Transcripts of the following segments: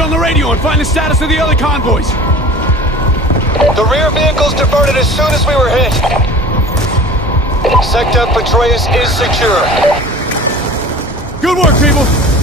on the radio and find the status of the other convoys. The rear vehicles diverted as soon as we were hit. Sector Petraeus is secure. Good work, people!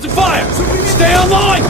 Fields fire! Stay online!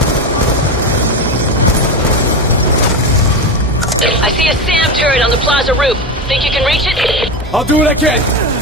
I see a SAM turret on the plaza roof. Think you can reach it? I'll do what I can.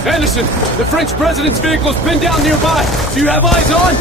Anderson, the French president's vehicle's pinned down nearby. Do you have eyes on?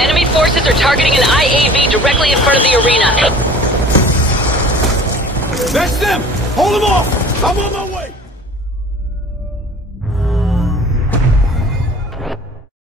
Enemy forces are targeting an IAV directly in front of the arena. That's them! Hold them off! I'm on my way!